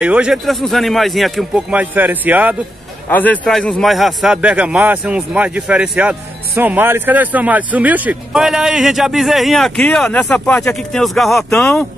E hoje ele trouxe uns animaizinhos aqui um pouco mais diferenciados. Às vezes traz uns mais raçados, bergamácia, uns mais diferenciados. Somalis, cadê os somalis? Sumiu, Chico? Olha aí, gente, a bezerrinha aqui, ó. Nessa parte aqui que tem os garrotão.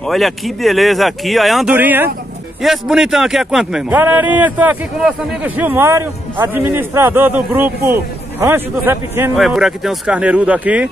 Olha que beleza aqui, ó. É andorinha, é? E esse bonitão aqui é quanto, meu irmão? Galerinha, estou aqui com o nosso amigo Gilmário, administrador do grupo Rancho do Zé Pequeno. Olha, por aqui tem uns carneirudos aqui.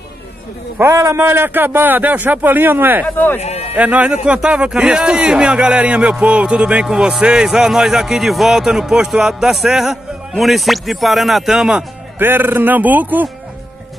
Fala, malha acabada, é o Chapolin ou não é? É nós. É nós, não contava com a minha E aí, minha galerinha, meu povo, tudo bem com vocês? Ó, nós aqui de volta no posto Alto da Serra, município de Paranatama, Pernambuco.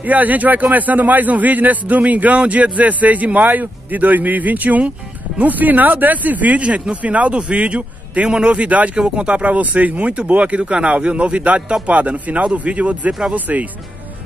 E a gente vai começando mais um vídeo nesse domingão, dia 16 de maio de 2021. No final desse vídeo, gente, no final do vídeo, tem uma novidade que eu vou contar pra vocês, muito boa aqui do canal, viu? Novidade topada. No final do vídeo eu vou dizer pra vocês.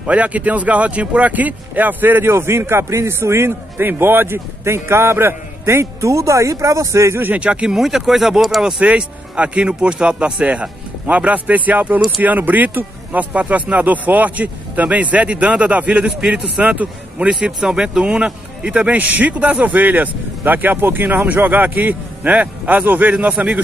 Olha aqui, tem uns garrotinhos por aqui. É a feira de ovino, caprino e suíno. Tem bode, tem cabra, tem tudo aí pra vocês, viu gente? Aqui muita coisa boa pra vocês aqui no Posto Alto da Serra. Um abraço especial para o Luciano Brito, nosso patrocinador forte. Também Zé de Danda, da Vila do Espírito Santo, município de São Bento do Una. E também Chico das Ovelhas. Daqui a pouquinho nós vamos jogar aqui, né? As ovelhas do nosso amigo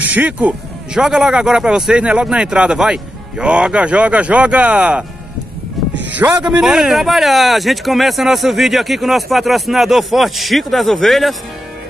Chico. Joga logo agora pra vocês, né? Logo na entrada, vai. Joga, joga, joga! Joga, menino! Bora trabalhar! A gente começa nosso vídeo aqui com o nosso patrocinador forte, Chico das Ovelhas.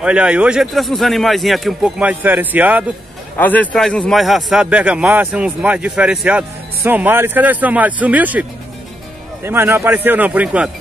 Olha aí, hoje ele trouxe uns animaizinhos aqui um pouco mais diferenciados. Às vezes traz uns mais raçados, bergamácia, uns mais diferenciados. Somalis, cadê os somalis? Sumiu, Chico? Tem mais não, apareceu não por enquanto.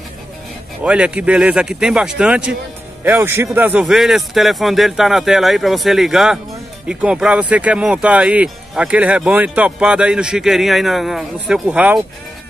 Olha que beleza, aqui tem bastante. É o Chico das Ovelhas, o telefone dele tá na tela aí para você ligar e comprar. Você quer montar aí aquele rebanho topado aí no chiqueirinho aí no, no seu curral.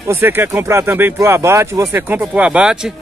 Você quer comprar também pro abate, você compra pro abate.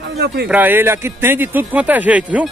Pra ele, aqui tem de tudo quanto é jeito, viu?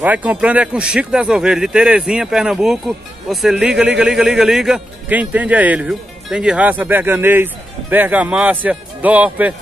Vai comprando é com Chico das Ovelhas, de Terezinha, Pernambuco. Você liga, liga, liga, liga, liga. Quem entende é ele, viu? Tem de raça berganês, bergamácia, dorper.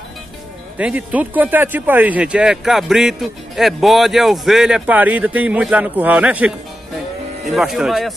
Tem de tudo quanto é tipo aí, gente. É cabrito, é bode, é ovelha, é parida. Tem muito lá no curral, né, Chico? Tem. Tem bastante. Aí,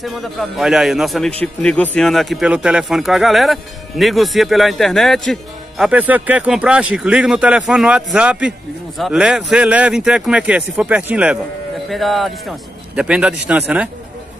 Olha aí, nosso amigo Chico negociando aqui pelo telefone com a galera. Negocia pela internet. A pessoa que quer comprar, Chico, liga no telefone, no WhatsApp. Liga no zap. Le você leva, entrega como é que é. Se for pertinho, leva. Depende da distância. Depende da distância, né?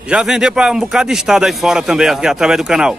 Já vendeu para um bocado de estado aí fora também, aqui, através do canal.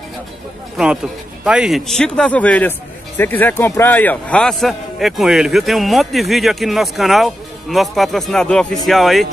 Pronto. Tá aí, gente. Chico das Ovelhas. Se você quiser comprar aí, ó, raça, é com ele, viu? Tem um monte de vídeo aqui no nosso canal. Nosso patrocinador oficial aí.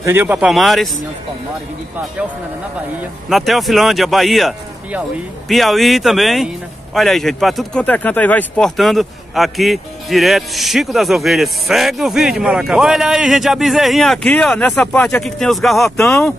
Vendeu para Palmares. Vendeu para Palmares, vendi para Teofilândia, na Bahia. Na Teofilândia, Bahia. Piauí. Piauí também. Catarina. Olha aí, gente, para tudo quanto é canto aí vai exportando aqui direto Chico das Ovelhas. Segue o vídeo, Maracabá. Olha aí, gente, a bezerrinha aqui, ó, nessa parte aqui que tem os garrotão.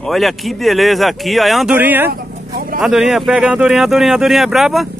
Olha que beleza aqui, ó, é andorinha, é? Andorinha, pega a andorinha, andorinha, andorinha é braba.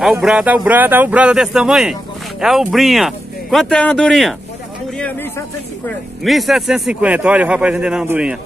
É o brada, é o brada, é o brada desse tamanho, hein? É o brinha. Quanto é a andorinha? Andorinha é 1750. 1750, olha o rapaz vendendo a andorinha.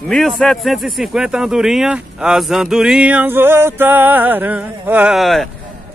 1750 andorinha, as andorinhas voltaram. Olha,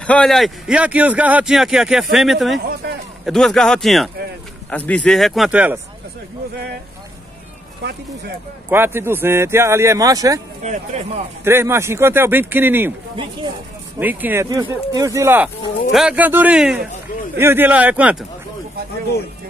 olha aí. E aqui os garrotinhos aqui, aqui é fêmea também? É duas garrotinhas. As bezerras é quanto elas? Essas duas é 4,200. 4,200. E ali é macho, é? É, três machos. Três machinhos. Quanto é o bem pequenininho? 1.500. 1.500. E, os de, e os de lá? Pega andorinha. E os de lá é quanto?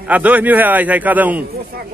A dois mil reais aí cada um.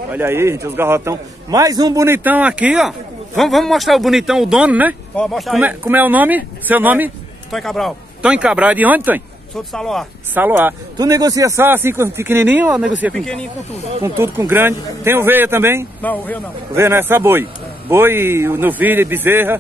Olha aí, gente, os garrotão. Mais um bonitão aqui, ó. Vamos, vamos mostrar o bonitão, o dono, né? Como é, como é o nome? Seu nome? É, Tony Cabral. Tony Cabral. De onde, Tony? Sou de Saloá. Saloá. Tu negocia só assim com pequenininho ou negocia com... Pequenininho com tudo. Com tudo, com grande. Tem o veia também? Não, o veia não. O veia não é só boi. Boi, novilha, bezerra.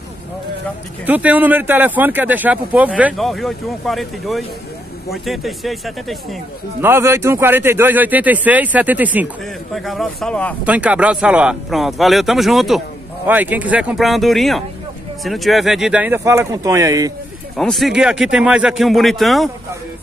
tu tem um número de telefone que quer deixar pro povo é, ver? 981 42 86 75. 981 42 86 75. Isso, Tony Cabral de Saloá. Tony Cabral de Saloá. Pronto, valeu, tamo junto. Olha, quem quiser comprar uma andorinha, ó, se não tiver vendido ainda, fala com o Tony aí. Vamos seguir aqui, tem mais aqui um bonitão.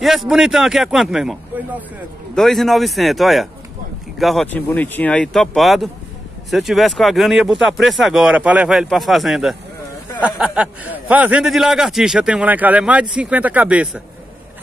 E esse bonitão aqui é quanto, meu irmão? 2,900. 2,900, olha. Que garrotinho bonitinho aí, topado. Se eu tivesse com a grana, ia botar preço agora, pra levar ele pra fazenda. fazenda de lagartixa, eu tenho uma lá em casa, é mais de 50 cabeças.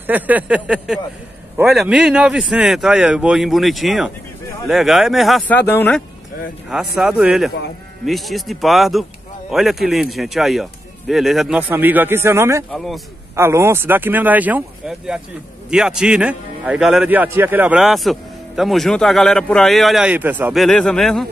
Olha, 1.900. Olha o boinho bonitinho. Legal, é meio raçadão, né? É. Raçado ele. Mestiço de pardo. Olha que lindo, gente. Aí, ó. Beleza, é do nosso amigo aqui. Seu nome é? Alonso. Alonso, daqui mesmo da região? É, de Ati. De Ati, né? Aí, galera de Ati, aquele abraço. Tamo junto, a galera por aí. Olha aí, pessoal. Beleza mesmo?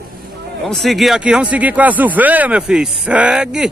Vamos seguir aqui, vamos seguir com as uveias, meu filho. Segue!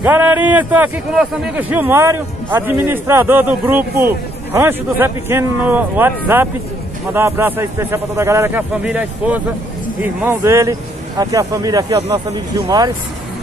Galerinha, estou aqui com o nosso amigo Gilmário, administrador do grupo Rancho do Zé Pequeno no WhatsApp. Mandar um abraço aí especial para toda a galera, aqui a família, a esposa, irmão dele, aqui a família aqui ó, do nosso amigo Gilmário,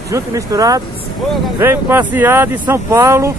junto e misturado. Veio passear de São Paulo,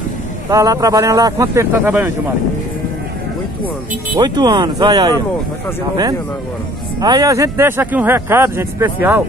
tá lá trabalhando lá. Quanto tempo tá trabalhando, Gilmário? Oito anos. Oito anos, olha aí. Tá vai fazer Tá vendo? agora. Aí a gente deixa aqui um recado, gente, especial,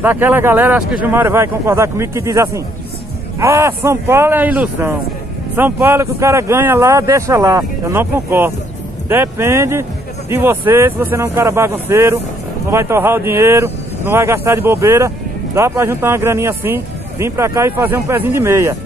daquela galera, acho que o Gilmário vai concordar comigo, que diz assim, ah, São Paulo é ilusão. São Paulo que o cara ganha lá, deixa lá. Eu não concordo. Depende de você, se você não é um cara bagunceiro, não vai torrar o dinheiro, não vai gastar de bobeira, dá pra juntar uma graninha assim, vir pra cá e fazer um pezinho de meia.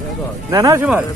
Não é não, Gilmário?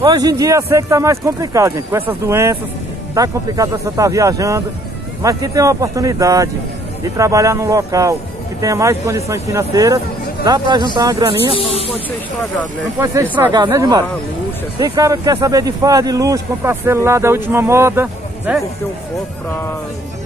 Hoje em dia eu sei que tá mais complicado, gente, com essas doenças, tá complicado a pessoa estar viajando, mas quem tem uma oportunidade de trabalhar num local que tenha mais condições financeiras, dá pra juntar uma graninha, Não pode ser estragado, né? não pode ser estragado, né, Gilmário? Ah, Tem cara que quer saber de farra de luxo, comprar celular da última moda, né? tem que ter um foco pra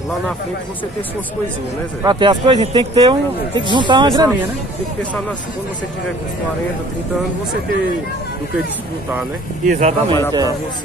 lá na frente você ter suas coisinhas, né, Zé? Pra ter as coisas, tem que ter um. Tem que juntar uma Pensar- graninha, né? Tem que pensar nas, quando você tiver com uns 40, 30 anos, você ter do que disputar, né? Exatamente. É. você.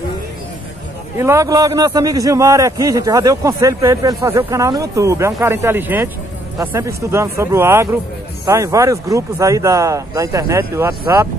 E logo, logo, nosso amigo Gilmar é aqui, gente. Já dei o conselho pra ele, pra ele fazer o canal no YouTube. É um cara inteligente, tá sempre estudando sobre o agro, tá em vários grupos aí da, da internet, do WhatsApp.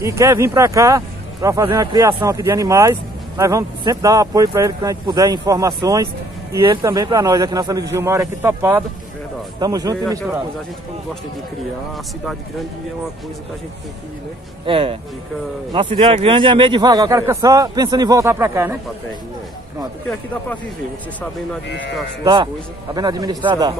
E quer vir pra cá, pra fazer uma criação aqui de animais. Nós vamos sempre dar apoio pra ele, quando a gente puder, informações. E ele também pra nós, aqui nosso amigo Gilmar aqui topado. Verdade. Tamo junto e é aquela misturado. coisa, a gente quando gosta de criar, a cidade grande é uma coisa que a gente tem que, né? É. Fica. Nossa ideia grande é meio devagar. O cara fica só pensando em voltar pra cá, né? pra terrinha, é. Pronto. Porque aqui dá pra viver, você sabendo administrar suas Tá. coisas. Tá vendo administrar? Dá.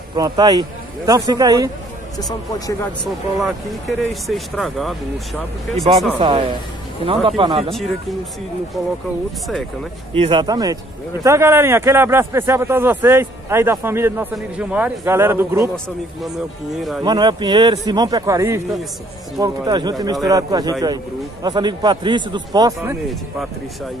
Pronto, tá aí. Então fica aí. pode- Você só não pode chegar de São Paulo aqui e querer ser estragado, luxar, porque E você bagunçar, sabe, é. Né? Senão não dá pra nada, que né? tira que não, se, não coloca outro, seca, né? Exatamente. Então, galerinha, aquele abraço especial pra todos vocês, aí da família do nosso amigo Gilmar, galera do grupo, Nosso amigo Manuel Pinheiro aí. Manuel Pinheiro, Simão Pecuarista, Isso. o povo que tá junto e misturado com a gente aí. Nosso amigo Patrício dos Postos, né? Patrícia aí, a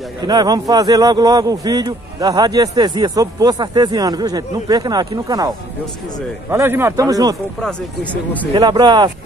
galera. Que nós vamos fazer logo logo o vídeo da radiestesia sobre poço artesiano, viu gente? Não perca não, aqui no canal. Se Deus quiser. Valeu, Gilmar, tamo Valeu, junto. Foi um prazer conhecer você. Aquele abraço.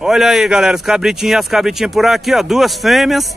Olha aí, galera, os cabritinhos e as cabritinhas por aqui, ó. Duas fêmeas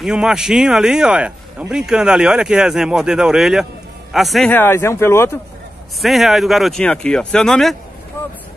e um machinho ali, olha. Estão brincando ali, olha que resenha, mordendo a orelha. A 100 reais, é um pelo outro? 100 reais do garotinho aqui, ó. Seu nome é?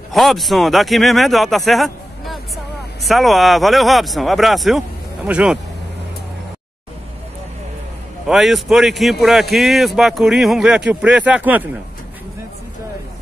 Robson. Daqui mesmo é do Alto da Serra? Não, de Saló. Saloá. Valeu, Robson. Um abraço, viu? Tamo junto. Olha aí os poriquinhos por aqui, os bacurinhos, vamos ver aqui o preço. É a quanto, meu?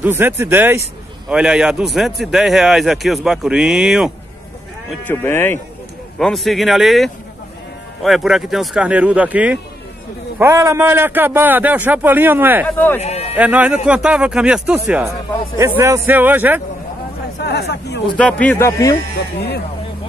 210. Olha aí, a 210 reais aqui os bacurinhos. Muito bem. Vamos seguindo ali. Olha, por aqui tem uns carneirudos aqui. Fala, malha acabada. É o Chapolin ou não é? É nós. É nós, não contava com a minha astúcia? Esse é o seu hoje, é? Os dopinhos, dopinho?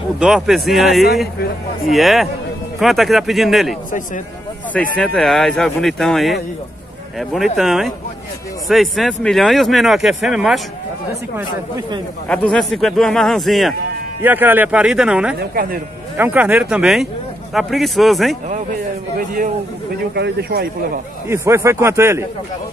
O dorpezinho aí. E é? Quanto é que tá pedindo nele? 600. 600 reais, olha, bonitão aí. É bonitão, hein? 600 milhões. E os menores aqui é fêmea, macho? 250, duas fêmeas. A 250, duas marranzinhas. E aquela ali é parida não, né? É um carneiro. É um carneiro também. Tá preguiçoso, hein? Então eu vendi, eu vendi, o cara e deixou aí pra levar. E foi, foi quanto ele?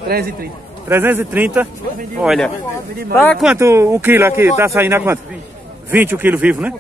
330. 330. Olha. Tá quanto o quilo aqui? Tá saindo a quanto? 20 o quilo vivo, né?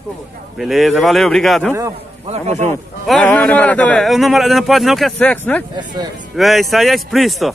Beleza, valeu, obrigado, viu? Tamo junto. Olha, o namorador, é, o namorador não pode não que é sexo, né? É sexo. É, isso aí é explícito,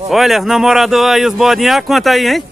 ó. Olha, namorador aí, os bodinhos, quanto aí, hein?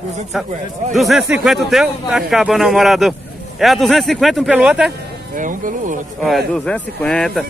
250. 250 o teu? Acaba o namorador. É a 250 um pelo outro, é? É um pelo outro. Olha, 250.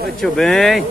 Muito bem.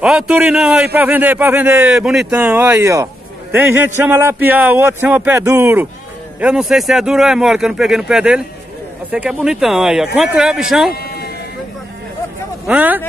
Ó o turinão aí pra vender, pra vender, bonitão, ó aí, ó. Tem gente que chama lapiar, o outro chama pé duro. Eu não sei se é duro ou é mole, que eu não peguei no pé dele. Eu sei que é bonitão aí, ó. Quanto é o bichão? Hã?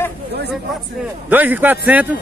2.400.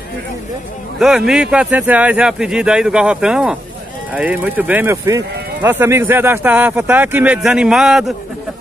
2.400 reais é a pedida aí do garrotão, ó. Aí, muito bem, meu filho. Nosso amigo Zé das Tarrafas tá aqui meio desanimado.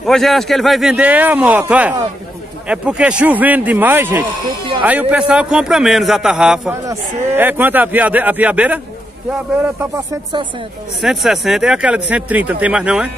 Hoje eu acho que ele vai vender a moto, olha. É porque chovendo demais, gente. Aí o pessoal compra menos a tarrafa. É quanto a, piade, a piabeira? Piabeira tá pra 160. 160. É aquela de 130, não tem mais não, é?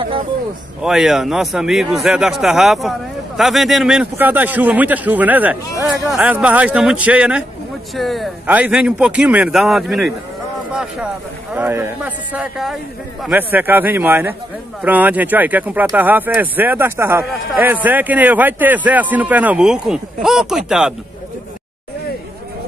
Acabou. Olha, nosso amigo Zé das Tarrafas. Tá vendendo menos por causa da chuva, muita chuva, né, Zé? É, graças Aí as barragens estão muito cheias, né? muito cheia. Aí vende um pouquinho menos, dá uma diminuída. Dá uma baixada. Ah, é. começa a secar e vem baixando. Começa a secar, vende mais, né? Pronto, gente, olha, quer comprar tarrafa, é Zé das tarrafas. É Zé que nem eu, vai ter Zé assim no Pernambuco. Ô, coitado.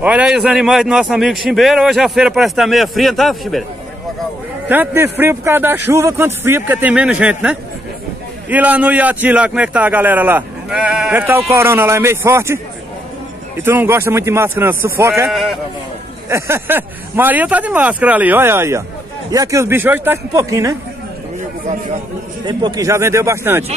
Olha aí os animais do nosso amigo Chimbeira. Hoje a feira parece estar meio fria, tá, Chimbeira? Tanto de frio por causa da chuva, quanto frio porque tem menos gente, né? E lá no Iati, lá, como é que tá a galera lá? Como é que tá o corona lá? É meio forte? E tu não gosta muito de máscara, não? Sufoca, é? Maria tá de máscara ali, olha aí, ó. E aqui os bichos hoje tá com um pouquinho, né? Tem pouquinho, já vendeu bastante.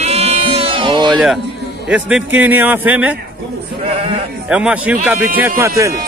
Olha, esse bem pequenininho é uma fêmea? É um machinho, o cabritinho é quanto ele?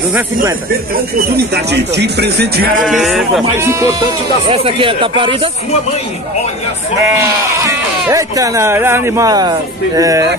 250. oportunidade de presentear a pessoa mais importante da sua Essa aqui é taparida? sua mãe. Olha só. Eita, na animal. É.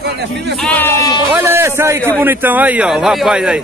Olha esse aí, que bonitão aí, ó, o rapaz aí.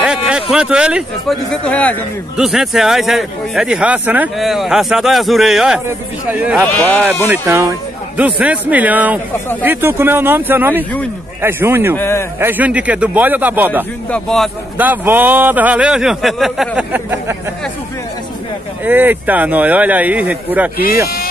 É, é quanto ele? Esse foi 200 reais, amigo. 200 reais, é, é de raça, né? É. Raçado, olha azureio, olha. Olha. Rapaz, é bonitão, hein? 200 milhão. E tu, como é o nome, seu nome? É Júnior. É Júnior. É. É Júnior de quê? Do bode ou da boda? Júnior da bota. Da boda, valeu, Júnior. É chover, é chover, cara. Eita, nós, olha aí, gente, por aqui, ó.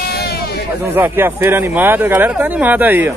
Vamos aqui a feira animada, a galera tá animada aí, ó.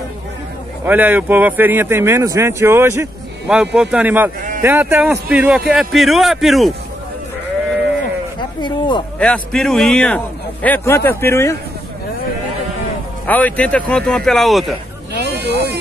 Olha aí, o povo, a feirinha tem menos gente hoje, mas o povo tá animado. Tem até umas perua aqui, é peru ou é peru? A perua. É as peruinhas. É quantas peruinhas? A 80 conta uma pela outra?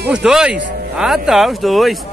Os dois? Ah, tá, os dois.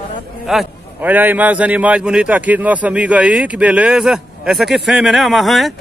Ah, olha aí mais os animais bonitos aqui do nosso amigo aí, que beleza. Essa aqui é fêmea, né? A marrã, é?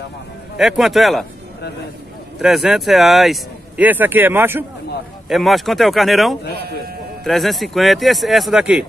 É quanto ela? 300 reais. E esse aqui é macho? É macho. Quanto é o carneirão? 350. E esse- essa daqui?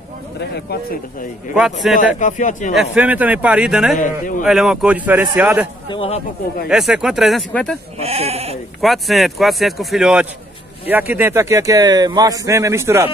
É 400 aí. 400. Com a fiotinha lá. É fêmea também parida, né? É, uma. Ela é uma cor diferenciada. Tem uma rapa pouco aí. Essa é quanto? 350? 400 aí. 400, 400 com filhote. E aqui dentro aqui, aqui é macho e fêmea misturado.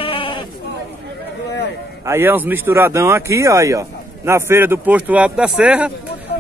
Aí é uns misturadão aqui, ó, aí, ó. Na feira do Posto Alto da Serra.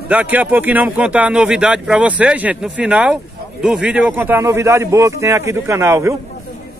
Daqui a pouquinho vamos contar a novidade pra vocês, gente. No final do vídeo eu vou contar a novidade boa que tem aqui do canal, viu?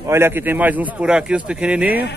Olha aqui, tem mais uns por aqui, os pequenininhos.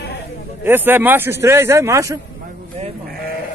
Esse é macho os três, é macho?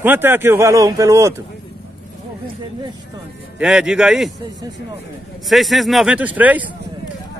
Quanto é aqui o valor um pelo outro? É, diga aí. 690 os três?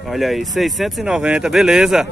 Olha aí, 690, beleza.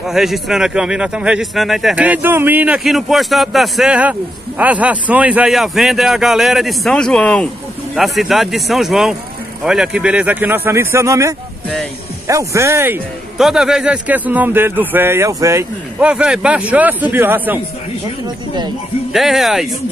Tá registrando aqui amigo, nós estamos registrando na internet. Quem domina aqui no Posto Alto da Serra as rações aí à venda é a galera de São João, da cidade de São João. Olha que beleza aqui, nosso amigo, seu nome é? Véi. É o véi. Toda vez eu esqueço o nome dele, do véi, é o véi. Ô véi, baixou ou subiu a ração? 10 reais.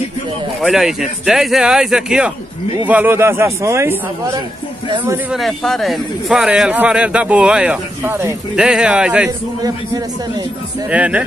Olha aí, gente. 10 reais aqui, ó. O valor das rações. Agora é manível, né? Farelo. Farelo, farelo da boa, aí, ó. Farelo. 10 reais aí. É, né?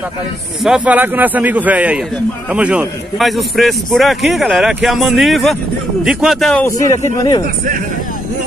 Só falar com o nosso amigo velho aí, ó. Tamo junto. Mais os preços por aqui, galera. Aqui é a maniva. De quanto é o cílio aqui de maniva?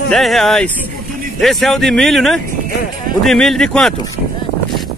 10 reais. Esse é o de milho, né? O de milho de quanto?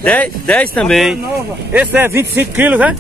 10, 10 também. Esse é 25 quilos, né?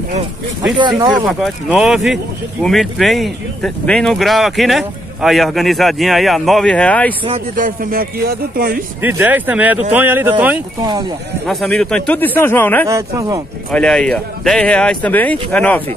25 quilos o pacote. 9. O milho bem, bem no grau aqui, né? Aí, organizadinho aí, a 9 reais. De 10 também aqui é do Tonho, isso? De 10 também, é do Tonho ali, do Tonho? Do Tonho ali, ó. Nosso amigo Tonho, tudo de São João, né? É, de São João. Olha aí, ó. 10 reais também? É 9.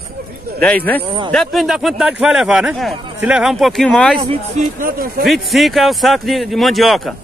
10, né? Depende da quantidade que vai levar, né? Se levar um pouquinho mais, 25, né? Tem essa? 25 é o saco de, de mandioca.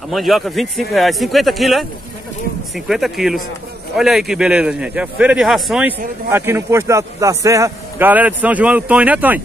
A mandioca, 25 reais. 50 quilos, é? 50 quilos. Olha aí que beleza, gente. É a feira de rações aqui no posto da, da Serra. Galera de São João do Tonho, né, Tonho?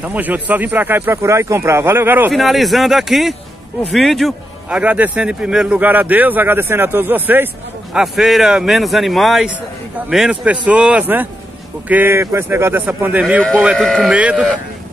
Tamo junto. Só vim pra cá e procurar e comprar. Valeu, garoto. Finalizando aqui o vídeo. Agradecendo em primeiro lugar a Deus, agradecendo a todos vocês. A feira, menos animais, menos pessoas, né? Porque com esse negócio dessa pandemia, o povo é tudo com medo.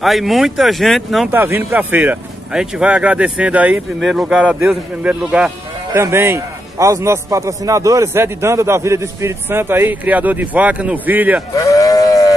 Aí muita gente não tá vindo pra feira. A gente vai agradecendo aí, em primeiro lugar, a Deus, em primeiro lugar também aos nossos patrocinadores, Zé de Danda da Vila do Espírito Santo aí, criador de vaca, novilha,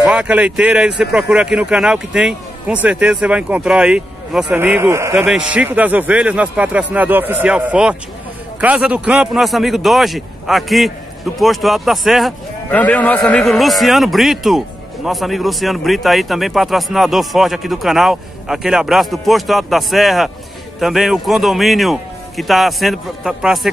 vaca leiteira, aí você procura aqui no canal que tem, com certeza você vai encontrar aí nosso amigo também Chico das Ovelhas, nosso patrocinador oficial forte. Casa do Campo, nosso amigo Doge, aqui do Posto Alto da Serra. Também o nosso amigo Luciano Brito. Nosso amigo Luciano Brito aí, também patrocinador forte aqui do canal. Aquele abraço do Posto Alto da Serra. Também o condomínio que está sendo para ser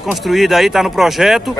construído aí, está no projeto.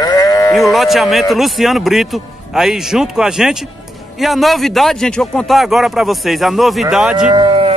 E o loteamento Luciano Brito aí junto com a gente. E a novidade, gente, vou contar agora para vocês. A novidade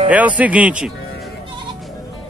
é o seguinte: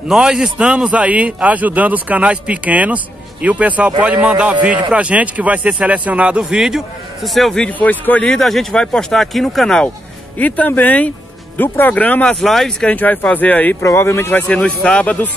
nós estamos aí ajudando os canais pequenos e o pessoal pode mandar vídeo pra gente que vai ser selecionado o vídeo. Se o seu vídeo for escolhido, a gente vai postar aqui no canal. E também do programa, as lives que a gente vai fazer aí, provavelmente vai ser nos sábados,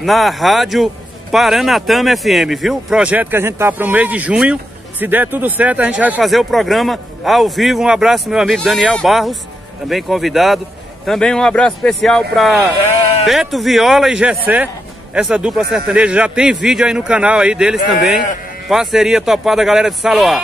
na rádio Paranatama FM, viu? Projeto que a gente tá para o mês de junho. Se der tudo certo, a gente vai fazer o programa ao vivo. Um abraço meu amigo Daniel Barros, também convidado. Também um abraço especial para Beto Viola e Gessé, essa dupla sertaneja. Já tem vídeo aí no canal aí deles também. Parceria topada, galera de Saloá.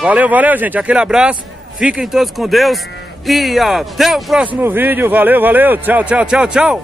Valeu, valeu, gente. Aquele abraço. Fiquem todos com Deus. E até o próximo vídeo. Valeu, valeu. Tchau, tchau, tchau, tchau.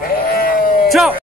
Tchau.